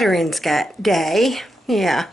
Veterans got Day. Yeah,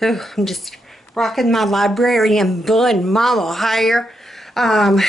I'm just rocking my librarian bun mama hair. Um,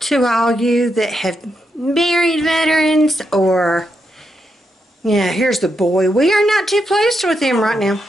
to all you that have married veterans or, yeah, here's the boy. We are not too pleased with him right now.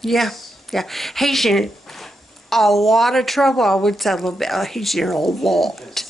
Yeah, yeah. He's in a lot of trouble, I would say a little bit. He's in a lot.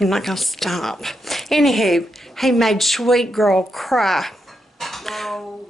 I'm not gonna stop. Anywho, he made Sweet Girl cry.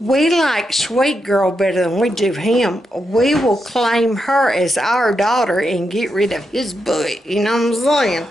We like Sweet Girl better than we do him. We will claim her as our daughter and get rid of his butt. You know what I'm saying?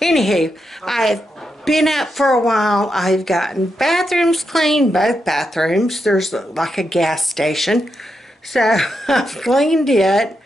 Anywho, I've been up for a while. I've gotten bathrooms cleaned, both bathrooms. There's like a gas station. So I've cleaned it.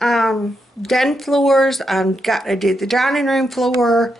Um, done floors. I've got to do the dining room floor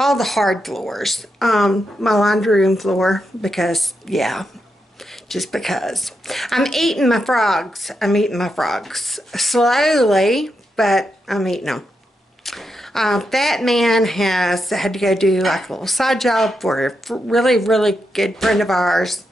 all the hard floors. Um, my laundry room floor because, yeah, just because. I'm eating my frogs. I'm eating my frogs. Slowly, but I'm eating them. Uh, that man has had to go do like a little side job for a really, really good friend of ours.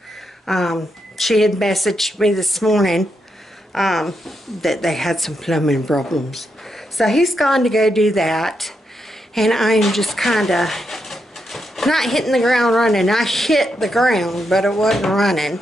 Um, she had messaged me this morning um, that they had some plumbing problems. So he's gone to go do that and I'm just kind of not hitting the ground running. I hit the ground, but it wasn't running.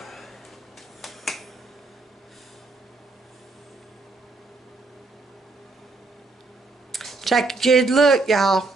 Take a good look, y'all.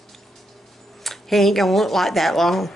He ain't gonna look like that long.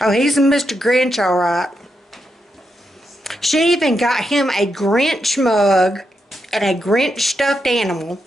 Oh, he's a Mr. Grinch, all right. She even got him a Grinch mug and a Grinch stuffed animal.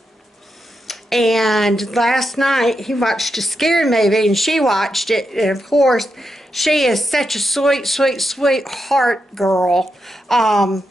And last night he watched a scary movie and she watched it. And of course, she is such a sweet, sweet, sweet heart girl. Um,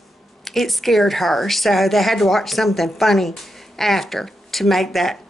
it scared her. So they had to watch something funny after to make that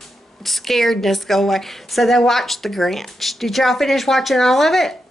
scaredness go away. So they watched The Grinch. Did y'all finish watching all of it?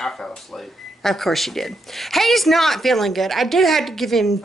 I fell asleep. Of course you did. He's not feeling good. I do have to give him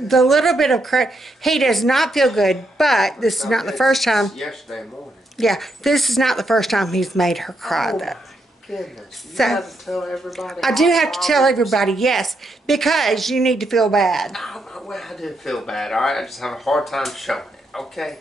the little bit of credit. He does not feel good, but this is not the first time. Yesterday morning. Yeah, this is not the first time he's made her cry, Oh, though. Goodness. You So- have to tell everybody. I do have to tell everybody yes, because you need to feel bad. I don't I didn't feel bad, alright? I just have a hard time showing it, okay?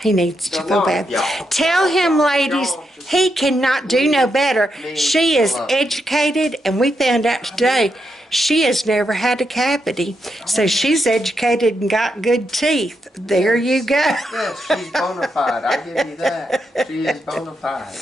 He needs to feel bad. Tell him, ladies, he cannot do no better. She is educated, and we found out today she has never had a cavity. Oh, so she's educated and got good teeth. There you go. Yes, she's bona fide. I give you that. She is bona fide.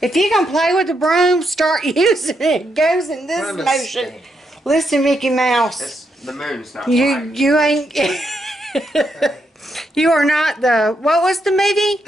If you can play with the broom, start using it. It goes in this motion. Listen, Mickey Mouse, It's, the moon's not you right. you ain't. you are not the. What was the movie?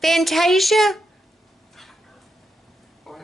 Fantasia, What?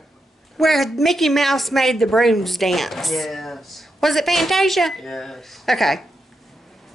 where Mickey Mouse made the brooms dance. Yes, Was it Fantasia? yes. Okay.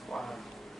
Wow.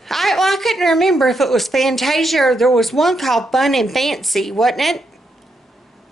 I well, I couldn't remember if it was Fantasia or there was one called Fun and Fancy, wasn't it?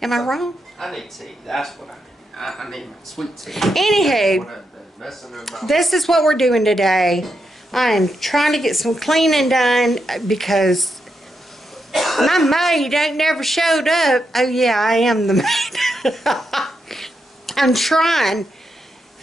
Am I wrong? I need tea. That's what I need. I, I need my sweet tea. Anywho. What I've been messing about. This is what we're doing today. I am trying to get some cleaning done because my maid ain't never showed up. Oh yeah, I am the maid. I'm trying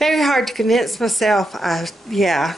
very hard to convince myself. I, yeah.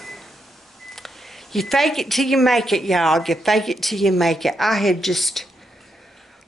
You fake it till you make it, y'all. You fake it till you make it. I had just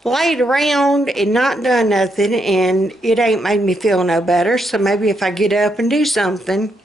laid around and not done nothing, and it ain't made me feel no better. So maybe if I get up and do something,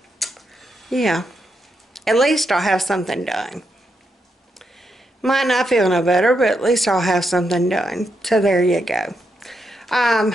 yeah, at least I'll have something done. Might not feel no better, but at least I'll have something done. So there you go. Um,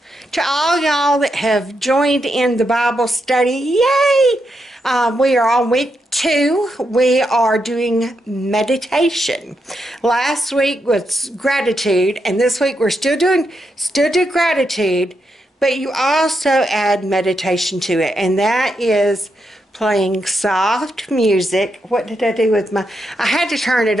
to all y'all that have joined in the Bible study, yay! Um, we are on week two. We are doing meditation. Last week was gratitude, and this week we're still doing still do gratitude, but you also add meditation to it, and that is playing soft music. What did I do with my? I had to turn it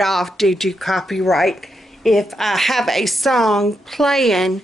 off due to copyright. If I have a song playing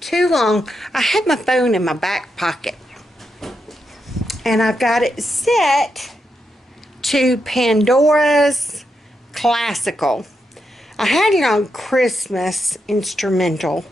too long, I had my phone in my back pocket. And I've got it set to Pandora's Classical. I had it on Christmas instrumental,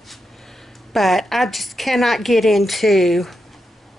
but I just cannot get into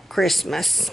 Christmas.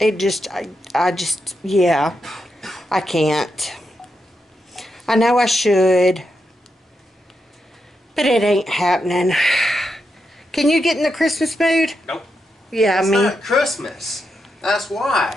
It just, I, I just, yeah, I can't. I know I should, but it ain't happening. Can you get in the Christmas mood? Nope. Yeah, It's I mean, not Christmas. That's why.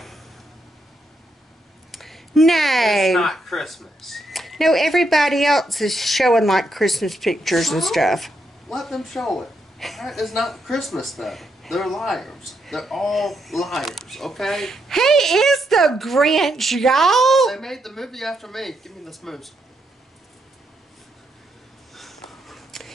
no. It's not Christmas. No, everybody else is showing like Christmas pictures and stuff. Let them show it. Alright, It's not Christmas though. They're liars. They're all liars, okay? He is the Grinch, y'all. They made the movie after me. Give me this moose.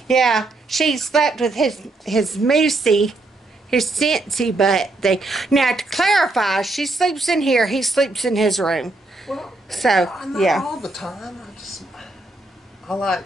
Yeah, she slept with his his moosey, his Cincy but thing. Now to clarify, she sleeps in here. He sleeps in his room. Well, So not yeah, all the time. I just I like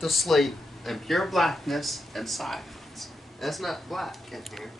to sleep in pure blackness and silence. It's not black in here.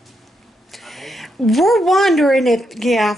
we're wondering if yeah,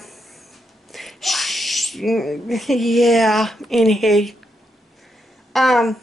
Shh, yeah. Anywho, um,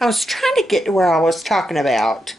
I was trying to get to where I was talking about.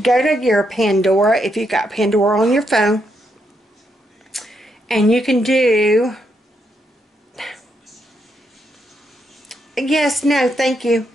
Go to your Pandora if you got Pandora on your phone, and you can do. Yes, no, thank you.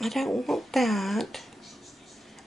I don't want that.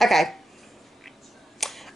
Okay.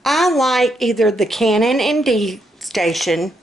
I like either the Canon in D station,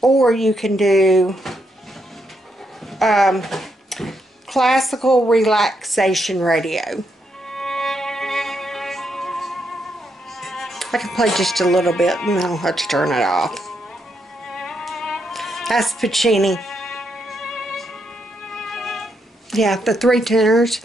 or you can do um, classical relaxation radio. I can play just a little bit and then I'll have to turn it off. That's Puccini. Yeah, the three tenors.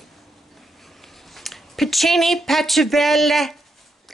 Puccini, Pachelbel,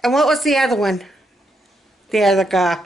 and what was the other one? The other guy.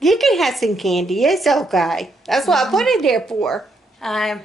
You can have some candy. It's okay. That's what I put it there for. Um,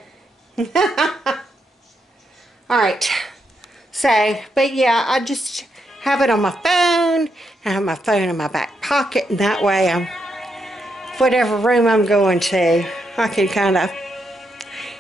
All right. So, but yeah, I just have it on my phone. I have my phone in my back pocket, and that way I'm, whatever room I'm going to, I can kind of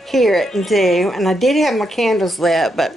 hear it and do. And I did have my candles lit, but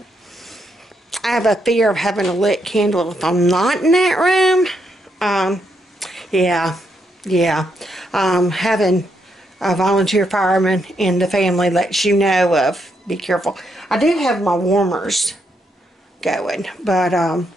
I have a fear of having a lit candle if I'm not in that room. Um, yeah, yeah. Um, having a volunteer fireman in the family lets you know of. Be careful. I do have my warmers going, but um,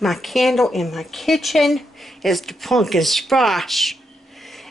my candle in my kitchen is the pumpkin spice.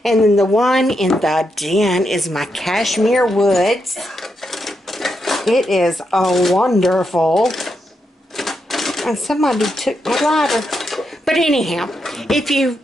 And then the one in the den is my cashmere woods. It is a wonderful. And somebody took my lighter. But anyhow, if you,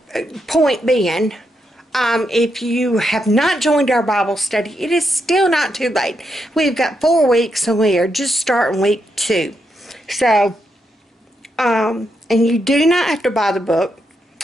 point being, um, if you have not joined our Bible study, it is still not too late. We've got four weeks and we are just starting week two. So, um, and you do not have to buy the book.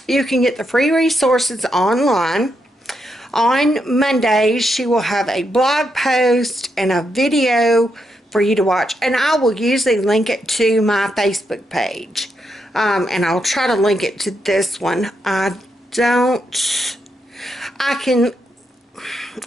You can get the free resources online. On Mondays, she will have a blog post and a video for you to watch. And I will usually link it to my Facebook page. Um, and I'll try to link it to this one. I don't, I can,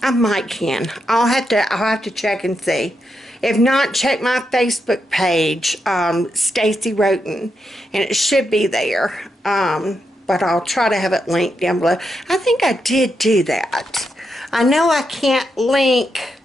I might can. I'll have to, I'll have to check and see. If not, check my Facebook page, um, Stacy Roten, and it should be there. Um, but I'll try to have it linked down below. I think I did do that. I know I can't link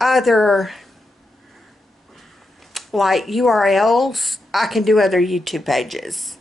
other like URLs. I can do other YouTube pages.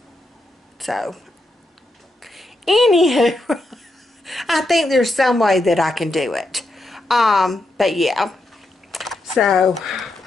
So, anywho, I think there's some way that I can do it. Um, but yeah. So,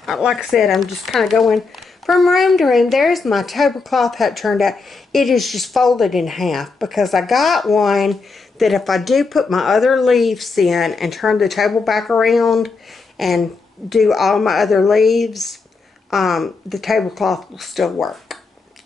uh, like I said, I'm just kind of going from room to room. There's my tablecloth it turned out. It is just folded in half because I got one that if I do put my other leaves in and turn the table back around and do all my other leaves, um, the tablecloth will still work.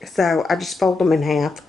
So I just fold them in half.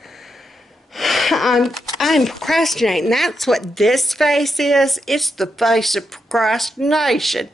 I'm I'm procrastinating. That's what this face is. It's the face of procrastination.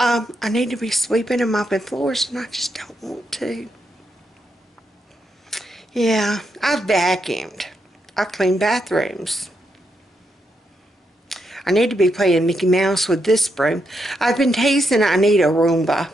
Um, I need to be sweeping and mopping floors, and I just don't want to. Yeah, I vacuumed. I cleaned bathrooms. I need to be playing Mickey Mouse with this broom. I've been teasing I need a Roomba.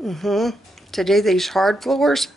Mm-hmm. To do these hard floors,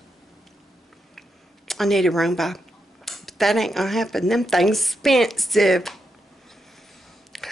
I need a Roomba. But that ain't gonna happen. Them things expensive.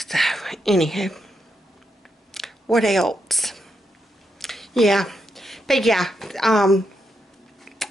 So, anywho. What else? Yeah. But yeah, um,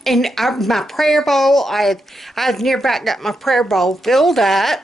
and I, my prayer bowl, I've I've near about got my prayer bowl filled up.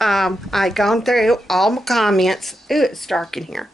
Um, I've gone through all my comments. Ooh, it's dark in here.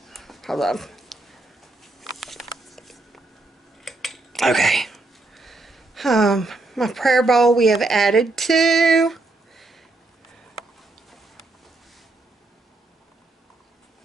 Hold on. Okay. Um, my prayer bowl we have added to.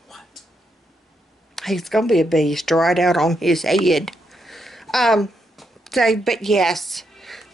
What? He's gonna be a beast right out on his head. Um, so, but yes,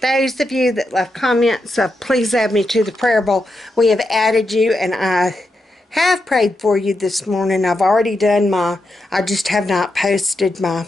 those of you that left comments of please add me to the prayer bowl, we have added you and I have prayed for you this morning. I've already done my, I just have not posted my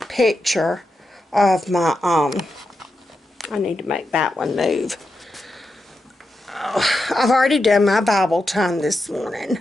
picture of my, um, I need to make that one move. Oh, I've already done my Bible time this morning.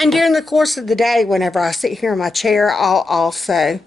And during the course of the day, whenever I sit here in my chair, I'll also,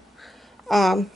um,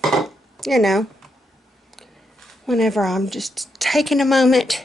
you know, whenever I'm just taking a moment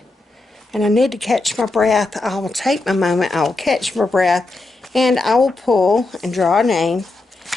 and I need to catch my breath, I will take my moment, I will catch my breath, and I will pull and draw a name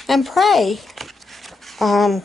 and pray. Um,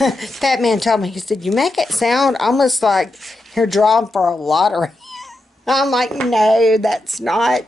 that man told me, he said, you make it sound almost like you're drawing for a lottery. I'm like, no, that's not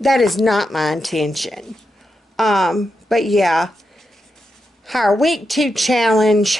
that is not my intention. Um, but yeah, our week two challenge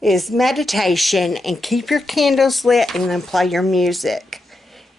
is meditation and keep your candles lit and then play your music.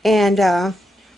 And uh,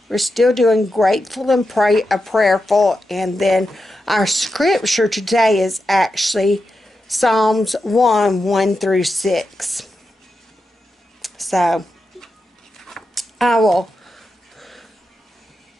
we're still doing grateful and pray uh, prayerful. And then our scripture today is actually Psalms 1 1 through 6. So I will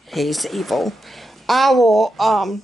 he's evil. I will um,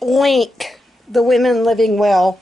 link the Women Living Well.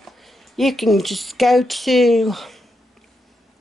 You can just go to,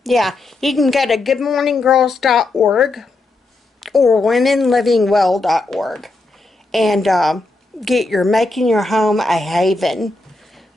yeah, you can go to goodmorninggirls.org or womenlivingwell.org and um, get your Making Your Home a Haven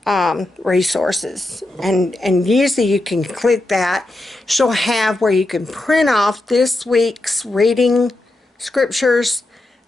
um, resources. And, and usually you can click that. She'll have where you can print off this week's reading scriptures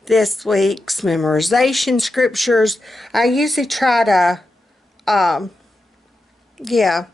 this week's memorization scriptures. I usually try to, um, yeah,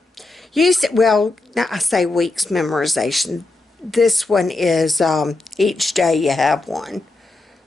use it. Well, now I say week's memorization. This one is um, each day you have one.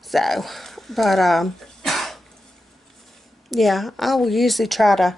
So, but um, yeah, I will usually try to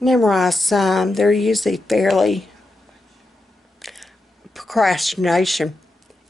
memorize some. They're usually fairly procrastination.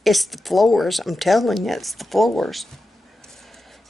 It's the floors. I'm telling you, it's the floors.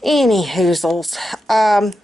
Any hoozles. Um,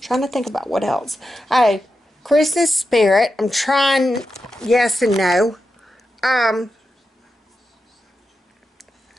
trying to think about what else. Hey, Christmas spirit. I'm trying yes and no. Um,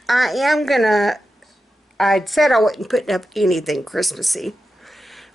I am gonna. I'd said I wouldn't put up anything Christmassy.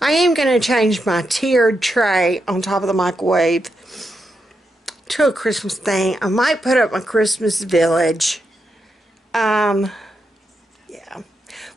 I am gonna change my tiered tray on top of the microwave to a Christmas thing. I might put up my Christmas village. Um, yeah.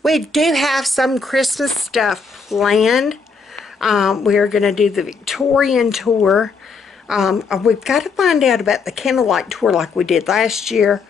We do have some Christmas stuff planned. Um, we're going to do the Victorian tour. Um, we've got to find out about the candlelight tour like we did last year.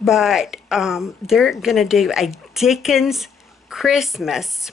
But um, they're going to do a Dickens Christmas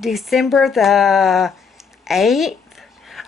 December the 8th.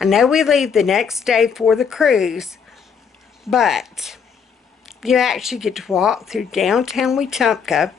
I know we leave the next day for the cruise, but you actually get to walk through downtown Wetumpka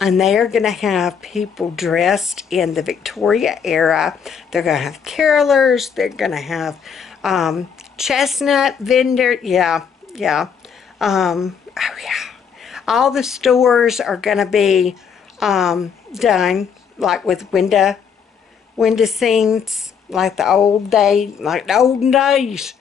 and they are going to have people dressed in the Victoria era. They're going to have carolers. They're going to have um, chestnut vendor. Yeah, yeah. Um, oh, yeah. All the stores are going to be um, done like with window, window scenes, like the old day, like the olden days.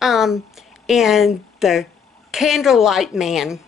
Um, and the candlelight man,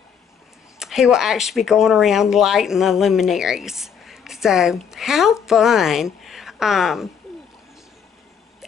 he will actually be going around lighting the luminaries. So, how fun. Um,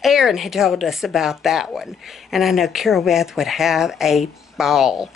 Aaron had told us about that one. And I know Carol Beth would have a ball.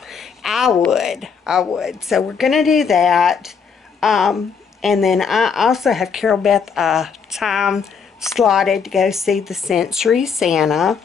I would. I would. So we're going to do that. Um, and then I also have Carol Beth uh, time slotted to go see the Sensory Santa.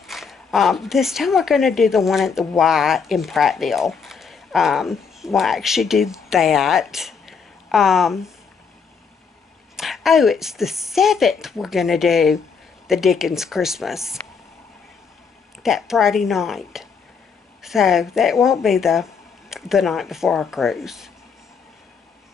Um, this time we're going to do the one at the Y in Prattville. Um, we'll actually do that. Um, oh, it's the 7th we're going to do the Dickens Christmas. That Friday night. So that won't be the the night before our cruise.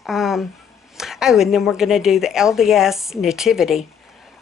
Um, oh, and then we're going to do the LDS Nativity.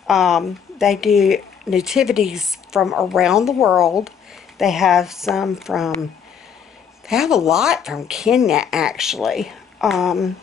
Um, they do nativities from around the world. They have some from, they have a lot from Kenya actually. Um,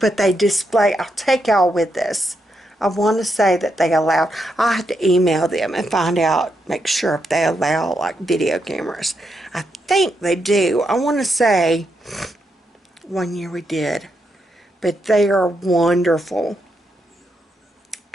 but they display, I'll take y'all with this. I want to say that they allow, i have to email them and find out, make sure if they allow like video cameras. I think they do. I want to say one year we did, but they are wonderful.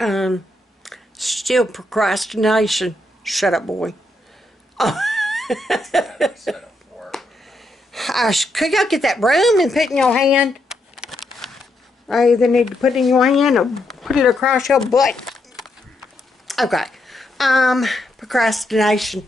Um, still procrastination. Shut up, boy. Oh. Could y'all get that broom and put in your hand? I either need to put it in your hand or put it across your butt. Okay. Um, procrastination.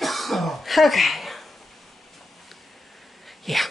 okay. Yeah.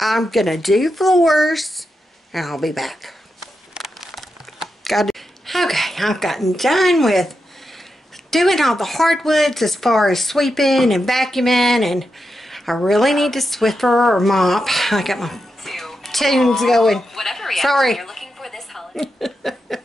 I'm gonna do floors and I'll be back. Got Okay, I've gotten done with doing all the hardwoods as far as sweeping and vacuuming and I really need to swiffer or mop. I got my tunes going. Whatever Sorry. you're looking for this holiday.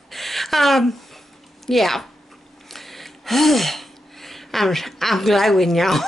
Um, yeah. I'm, I'm glowing, y'all.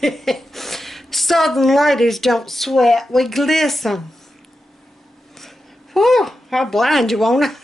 Southern ladies don't sweat. We glisten. Whew, I'll blind you, won't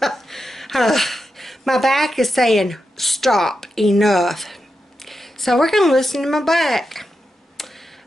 I? uh, my back is saying, stop, enough. So we're going to listen to my back.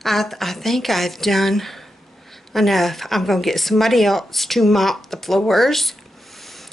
I, th I think I've done enough. I'm going to get somebody else to mop the floors.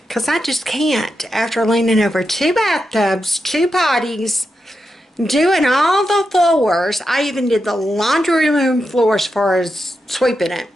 Because I just can't. After leaning over two bathtubs, two potties, doing all the floors. I even did the laundry room floor as far as sweeping it.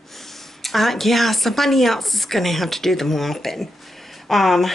Uh, yeah, somebody else is going to have to do the mopping. Um,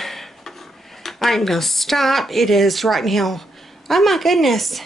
I'm going to stop. It is right now. Oh my goodness.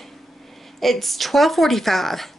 It's 1245.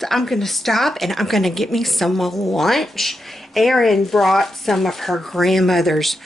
So I'm going to stop and I'm going to get me some lunch. Erin brought some of her grandmother's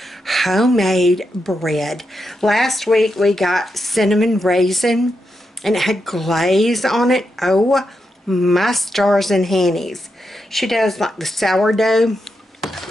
homemade bread. Last week we got cinnamon raisin and it had glaze on it. Oh my stars and hannies. She does like the sourdough.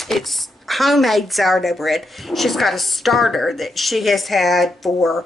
It's homemade sourdough bread. She's got a starter that she has had for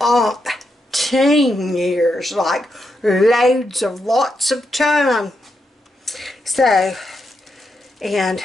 uh, 10 years, like loads of lots of time. So, and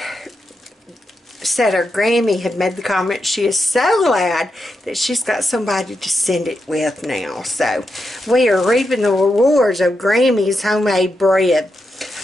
said her Grammy had made the comment she is so glad that she's got somebody to send it with now. So we are reaping the rewards of Grammy's homemade bread.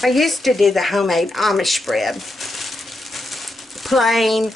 I used to do the homemade Amish bread. Plain,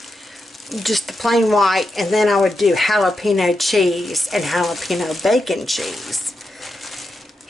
just the plain white, and then I would do jalapeno cheese and jalapeno bacon cheese.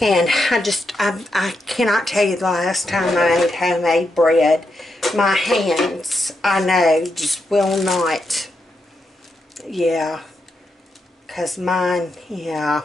And I just, I, I cannot tell you the last time I ate homemade bread. My hands, I know, just will not. Yeah. Because mine, yeah,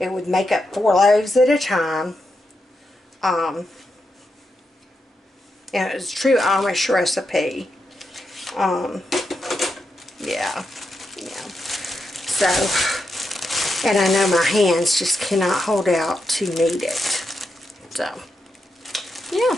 it would make up four loaves at a time. Um, and it's true Amish recipe. Um, yeah, yeah. So, and I know my hands just cannot hold out to knead it. So, yeah.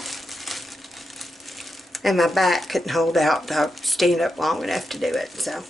And my back couldn't hold out to stand up long enough to do it. So,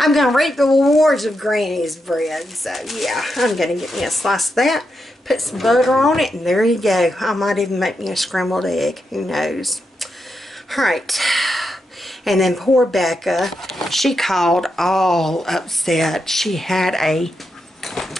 I'm going to reap the rewards of Granny's bread. So, yeah, I'm going to get me a slice of that, put some butter on it, and there you go. I might even make me a scrambled egg. Who knows? Alright. And then poor Becca, she called all upset. She had a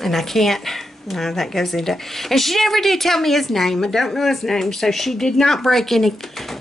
and I can't, no, that goes into, and she never did tell me his name. I don't know his name, so she did not break any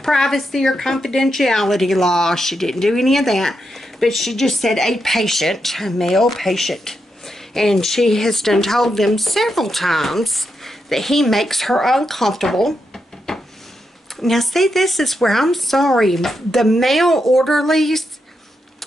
privacy or confidentiality law. She didn't do any of that, but she just said a patient, a male patient, And she has done told them several times that he makes her uncomfortable. Now, see, this is where I'm sorry. The male orderlies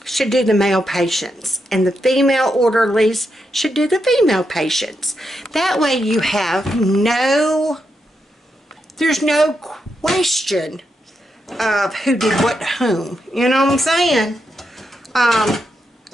should do the male patients, and the female orderlies should do the female patients. That way, you have no, there's no question of who did what to whom. You know what I'm saying? Um,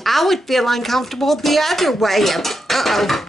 I would feel uncomfortable the other way. Uh-oh.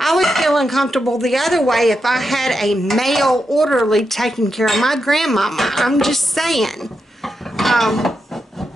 I would feel uncomfortable the other way if I had a male orderly taking care of my grandmama. I'm just saying. Um,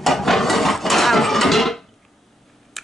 I'm,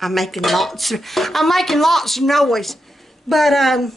I'm making lots of, I'm making lots of noise. But, um,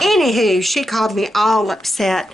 anywho, she called me all upset.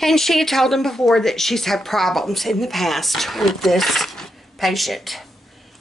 And she told him before that she's had problems in the past with this patient.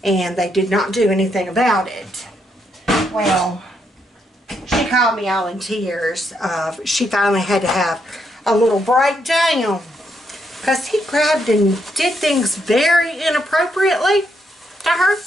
And they did not do anything about it. Well, she called me all in tears. Uh, she finally had to have a little breakdown. Because he grabbed and did things very inappropriately to her.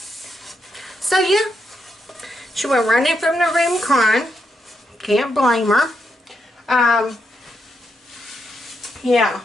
So, yeah. She went running from the room crying. Can't blame her. Um, yeah.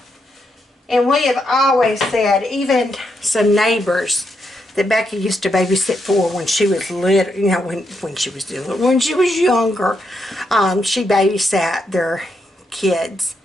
And we have always said, even some neighbors that Becky used to babysit for when she was little, you know, when, when she was little, when she was younger, um, she babysat their kids.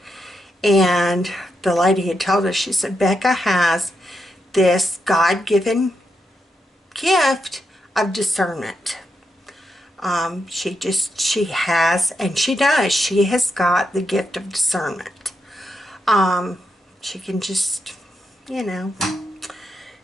And the lady had told us, she said, Becca has this God-given gift of discernment. Um, she just, she has, and she does, she has got the gift of discernment. Um, she can just, you know.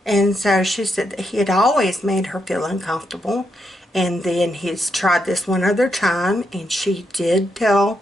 And so she said that he had always made her feel uncomfortable. And then he's tried this one other time, and she did tell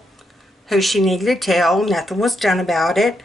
who she needed to tell. Nothing was done about it.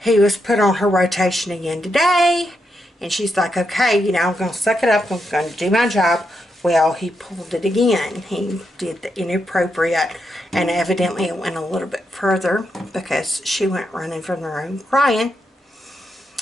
He was put on her rotation again today. And she's like, okay, you know, I'm going to suck it up. I'm going to do my job. Well, he pulled it again. He did the inappropriate, and evidently it went a little bit further because she went running from the room crying.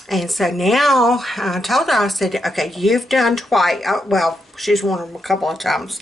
And so now I told her, I said, okay, you've done twice. Uh, well, she's warned him a couple of times.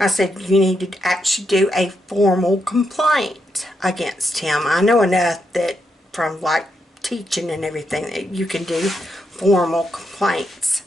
I said, you need to actually do a formal complaint against him. I know enough that from like teaching and everything that you can do formal complaints.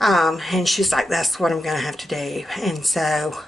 Um, and she's like, that's what I'm going to have to do. And so,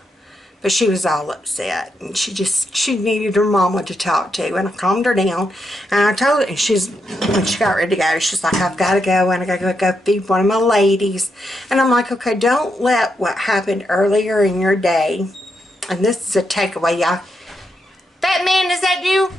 but she was all upset. And she just, she needed her mama to talk to. And I calmed her down. And I told her, and she's, when she got ready to go, she's like, I've got to go. And I got to go feed one of my ladies. And I'm like, okay, don't let what happened earlier in your day. And this is a takeaway, y'all. Fat man, is that you?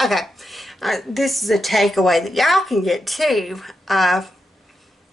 Okay. Uh, this is a takeaway that y'all can get too. Uh,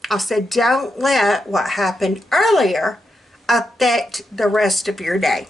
I said, don't let what happened earlier affect the rest of your day.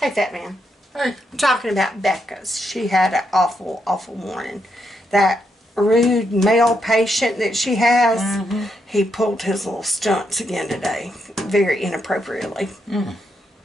Hey, fat man. Hey. I'm talking about Becca's. She had an awful, awful morning. That rude male patient that she has, he pulled his little stunts again today, very inappropriately.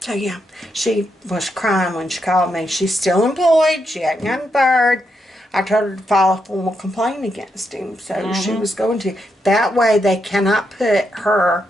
So yeah, she was crying when she called me. She's still employed. She hadn't gotten fired. I told her to file a formal complaint against him, so she was going to. That way, they cannot put her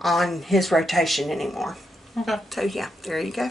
on his rotation anymore. Okay. So yeah, there you go.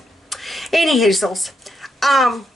Any hoozles. Um,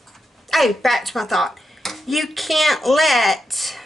hey, back to my thought. You can't let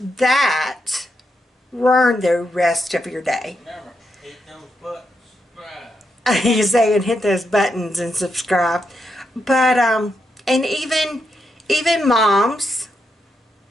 that ruin the rest of your day. Remember, hit those buttons, subscribe. you say and hit those buttons and subscribe. But um and even even moms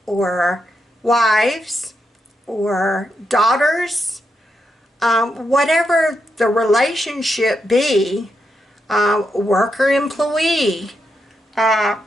or wives or daughters, um, whatever the relationship be, uh, worker employee, uh,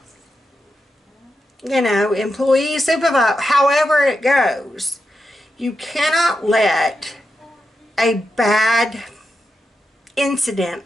you know, employee supervisor, however it goes, you cannot let a bad incident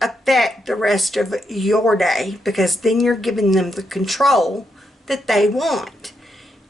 affect the rest of your day because then you're giving them the control that they want.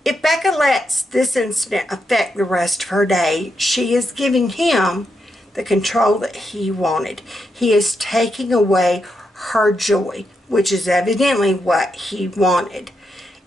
If Becca lets this incident affect the rest of her day, she is giving him the control that he wanted. He is taking away her joy, which is evidently what he wanted.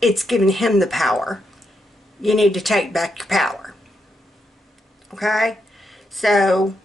It's giving him the power. You need to take back your power. Okay? So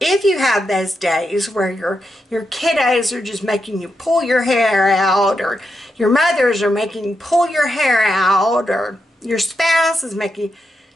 if you have those days where your your kiddos are just making you pull your hair out or your mothers are making you pull your hair out or your spouse is making you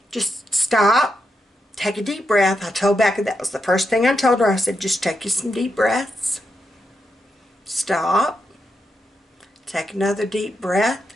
just stop take a deep breath. I told becca that was the first thing i told her. I said just take you some deep breaths. Stop. Take another deep breath.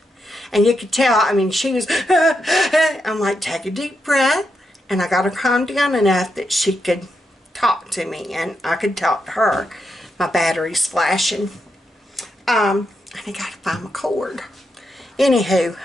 And you could tell i mean she was i'm like take a deep breath. And i got her calmed down enough that she could talk to me and I could talk to her. My battery's flashing. Um, and I gotta find my cord. Anywho,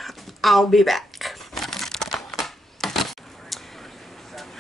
I'll be back.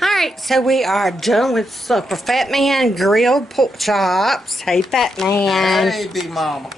Alright, so we are done with Super Fat Man grilled pork chops. Hey, Fat Man. Hey, big mama.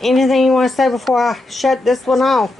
Anything you want to say before I shut this one off?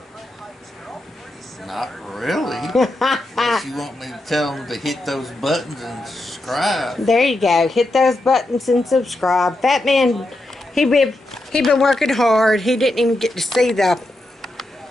Not really. Unless you want me to tell them to hit those buttons and subscribe. There you go. Hit those buttons and subscribe. Fat man, he been he been working hard. He didn't even get to see the.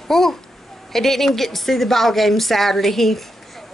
Oh, he didn't even get to see the ball game Saturday. He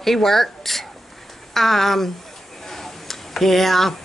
he worked. Um. Yeah,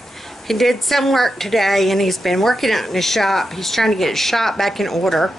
he did some work today, and he's been working out in his shop. He's trying to get his shop back in order.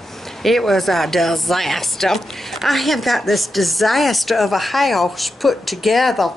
It was a disaster. I have got this disaster of a house put together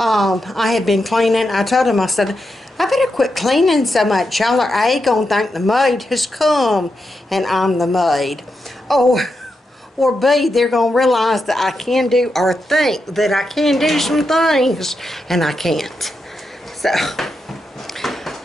um, I had been cleaning. I told him, I said, I better quit cleaning so much. Y'all are A, gonna think the maid has come and I'm the maid. Or, or B, they're gonna realize that I can do, or think that I can do some things and I can't. So,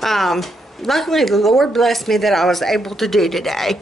um, luckily the Lord blessed me that I was able to do today.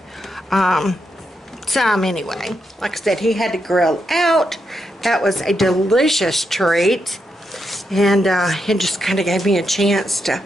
Um, some anyway. Like I said, he had to grill out. That was a delicious treat and uh, it just kind of gave me a chance to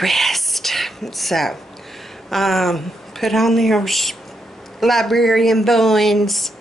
rest. So, um, put on those librarian buns,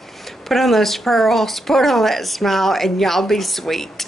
put on those pearls, put on that smile, and y'all be sweet.